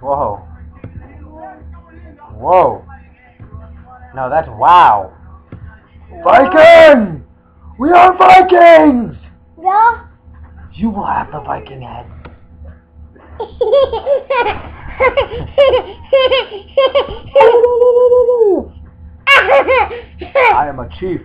Whoa. Whoa. No, that's wow. Viking! We are Vikings! Yeah. You will have the Viking head. I am a chief.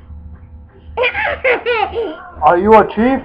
Are you a chief?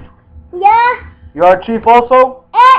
yeah. You are a chief also? Eh.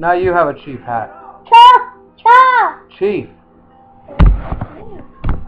Now you have a chief hat. Cha, cha. Chief.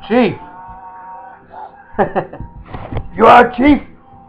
Chief. you are a chief.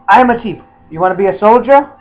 I am a chief. You want to be a soldier?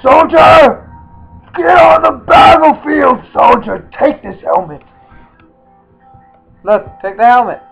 Soldier! Get on the battlefield, soldier! Take this helmet. Look, take the helmet.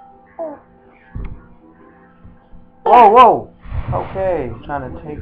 Whoa, whoa. Okay, trying to take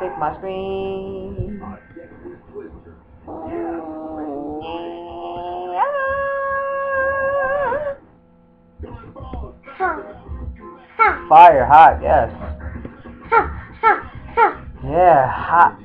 take my screen. Fire hot, yes. Yeah, hot.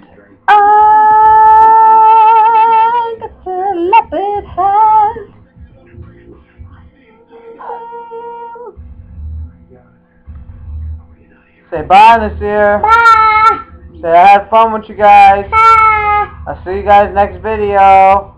Say bye this year. Bye. Say I had fun with you guys. Bye. I'll see you guys next video.